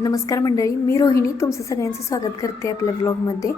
नमस्कार मंडळी मी रोहिणी. तुमचं सगळ्यांचं स्वागत करते आपल्या ब्लॉगमध्ये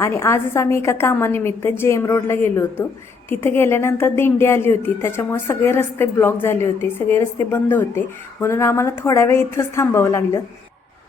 आणि आजच आम्ही एका कामानिमित्त जे एम रोडला गेलो होतो. तिथं गेल्यानंतर दिंडी आली होती. त्याच्यामुळे सगळे रस्ते ब्लॉक झाले होते. सगळे रस्ते बंद होते. म्हणून आम्हाला थोडा वेळ इथंच थांबावं लागलं.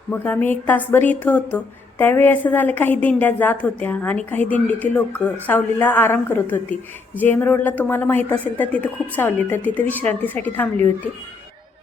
मग आम्ही एक तासभर इथं होतो. त्यावेळी असं झालं काही दिंड्या जात होत्या आणि काही दिंडीतील लोक सावलीला आराम करत होती. जे एम रोडला तुम्हाला माहीत असेल तर तिथं खूप सावली तर तिथं विश्रांतीसाठी थांबली होती.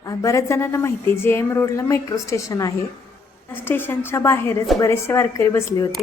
बऱ्याच जणांना माहिती आहे जे एम रोडला मेट्रो स्टेशन आहे. त्या स्टेशनच्या बाहेरच बरेचसे वारकरी बसले होते.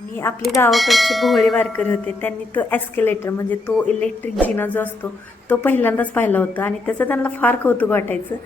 आणि आपली गावाकडचे भोळे वारकरी होते. त्यांनी तो ॲस्केलेटर म्हणजे तो इलेक्ट्रिक जिना जो असतो तो पहिल्यांदाच पाहिला होता. आणि त्याचं त्यांना फार कौतुक वाटायचं.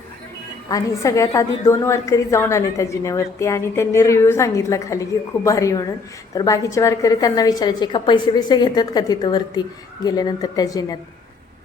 आणि सगळ्यात आधी दोन वारकरी जाऊन आले त्या जिन्यावरती. आणि त्यांनी रिव्ह्यू सांगितला खाली की खूप भारी म्हणून. तर बाकीचे वारकरी त्यांना विचारायचे का पैसे बिसे घेतात का तिथं वरती गेल्यानंतर त्या जिन्यात?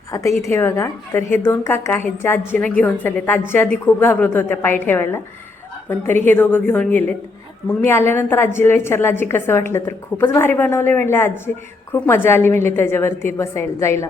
आता इथे बघा तर हे दोन काका आहेत ज्या आजीनं घेऊन चाललेत. आजी आधी खूप घाबरत होत्या पाय ठेवायला पण तरी हे दोघं घेऊन गेलेत. मग मी आल्यानंतर आजीला विचारलं आजी कसं वाटलं? तर खूपच भारी बनवले म्हणले आजी. खूप मजा आली म्हणले त्याच्यावरती बसायला जायला.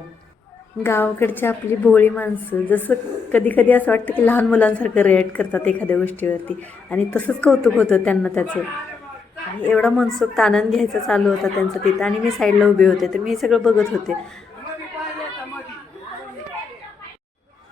गावाकडची आपली भोळी माणसं जसं कधी कधी असं वाटतं की लहान मुलांसारखं रिॲक्ट करतात एखाद्या गोष्टीवरती. आणि तसंच कौतुक होतं त्यांना त्याचं. आणि एवढा मनसोक्त आनंद घ्यायचा चालू होता त्यांचा तिथं. आणि मी साईडला उभे होते तर मी हे सगळं बघत होते.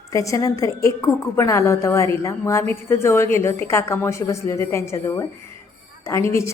त्याच्यानंतर एक कुकू पण आला होता वारीला. मग आम्ही तिथं जवळ गेलो. ते काका मावशी बसले होते त्यांच्याजवळ. आणि विच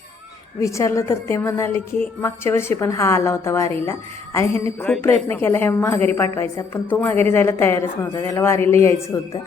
विचारलं तर ते म्हणाले की मागच्या वर्षी पण हा आला होता वारीला. आणि ह्यांनी खूप प्रयत्न केला ह्या माघारी पाठवायचा. पण तो माघारी जायला तयारच नव्हता. त्याला वारीला यायचं होतं.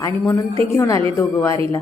आणि म्हणून ते घेऊन आले दोघं वारीला.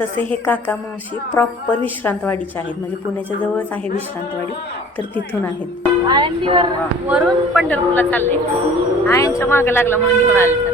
तसे हे काका मावशी प्रॉपर विश्रांतवाडीचे आहेत. म्हणजे पुण्याच्या जवळच आहे विश्रांतवाडी तर तिथून आहेत. आळंदीवर वरून पंढरपूरला चालले. आयांच्या मागे लागला म्हणून घेऊन आले.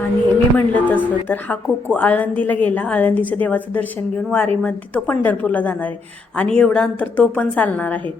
आणि मी म्हणलं तसं तर हा कुकू आळंदीला गेला. आळंदीचं देवाचं दर्शन घेऊन वारीमध्ये तो पंढरपूरला जाणार आहे. आणि एवढं अंतर तो पण चालणार आहे.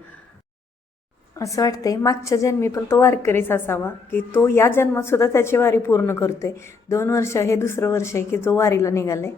असं वाटतंय मागच्या जन्मी पण तो वारकरीच असावा की तो या जन्मात सुद्धा त्याची वारी पूर्ण करतोय. दोन वर्ष हे दुसरं वर्ष आहे की जो वारीला निघालाय.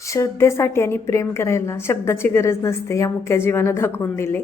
श्रद्धेसाठी आणि प्रेम करायला शब्दाची गरज नसते या मुख्या जीवानं दाखवून दिले.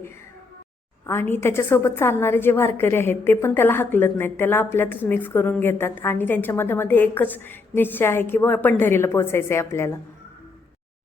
आणि त्याच्यासोबत चालणारे जे वारकरी आहेत ते पण त्याला हकलत नाहीत. त्याला आपल्यातच मिक्स करून घेतात. आणि त्यांच्या मधामध्ये एकच निश्चय आहे की बा पंढरीला पोचायचं आहे आपल्याला.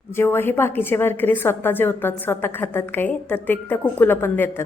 जेव्हा हे बाकीचे वारकरी स्वतः जेवतात स्वतः खातात काही तर ते त्या कुकूला पण देतात.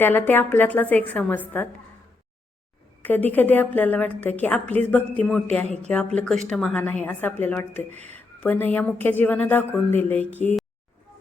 त्याला ते आपल्यातलाच एक समजतात. कधी कधी आपल्याला वाटतं की आपलीच भक्ती मोठी आहे किंवा आपलं कष्ट महान आहे असं आपल्याला वाटतं. पण या मुख्य जीवानं दाखवून दिलं आहे की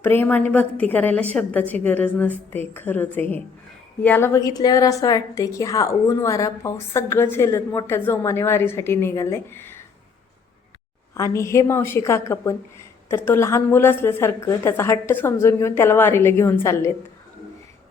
प्रेम आणि भक्ती करायला शब्दाची गरज नसते खरंच हे. याला बघितल्यावर असं वाटते की हा ऊन वारा पाऊस सगळं झेलत मोठ्या जोमाने वारीसाठी निघाले आणि हे मावशी काका पण तर तो लहान मुलं असल्यासारखं त्याचा हट्ट समजून घेऊन त्याला वारीला घेऊन चाललेत.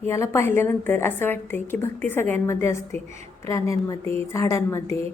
याला पाहिल्यानंतर असं वाटते की भक्ती सगळ्यांमध्ये असते. प्राण्यांमध्ये झाडांमध्ये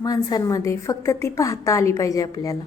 माणसांमध्ये फक्त ती पाहता आली पाहिजे आपल्याला.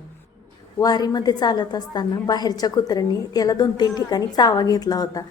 वारीमध्ये चालत असताना बाहेरच्या कुत्र्यांनी याला दोन तीन ठिकाणी चावा घेतला होता.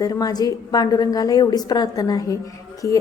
तर माझी पांडुरंगाला एवढीच प्रार्थना आहे की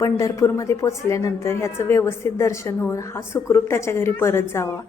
पंढरपूरमध्ये पोचल्यानंतर ह्याचं व्यवस्थित दर्शन होऊन हा सुखरूप त्याच्या घरी परत जावा.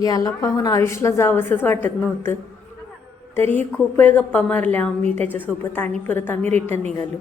याला पाहून आयुषला जावंसंच वाटत नव्हतं. तरीही खूप वेळ गप्पा मारल्या आम्ही त्याच्यासोबत आणि परत आम्ही रिटर्न निघालो.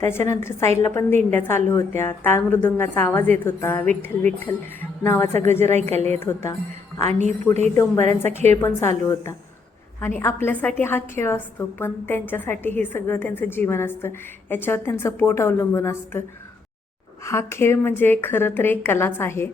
त्याच्यानंतर साईडला पण दिंड्या चालू होत्या. ताळ मृदुंगाचा आवाज येत होता. विठ्ठल विठ्ठल नावाचा गजर ऐकायला येत होता. आणि पुढे डोंबऱ्यांचा खेळ पण चालू होता. आणि आपल्यासाठी हा खेळ असतो पण त्यांच्यासाठी हे सगळं त्यांचं जीवन असतं. याच्यावर त्यांचं पोट अवलंबून असतं. हा खेळ म्हणजे खरं तर एक कलाच आहे.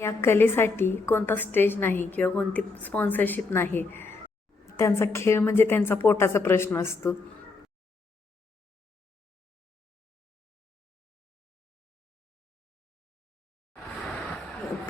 या कलेसाठी कोणता स्टेज नाही किंवा कोणती स्पॉन्सरशिप नाही. त्यांचा खेळ म्हणजे त्यांचा पोटाचा प्रश्न असतो.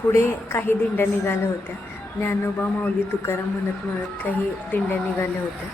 पुढे काही दिंड्या निघाल्या होत्या. ज्ञानोबा माऊली तुकाराम म्हणत म्हणत काही दिंड्या निघाल्या होत्या.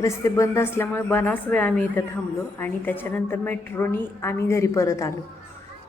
रस्ते बंद असल्यामुळे बराच वेळ आम्ही इथं थांबलो आणि त्याच्यानंतर मेट्रोनी आम्ही घरी परत आलो.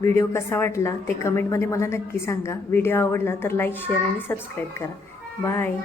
व्हिडिओ कसा वाटला ते कमेंटमध्ये मला नक्की सांगा. व्हिडिओ आवडला तर लाईक शेअर आणि सबस्क्राईब करा. बाय.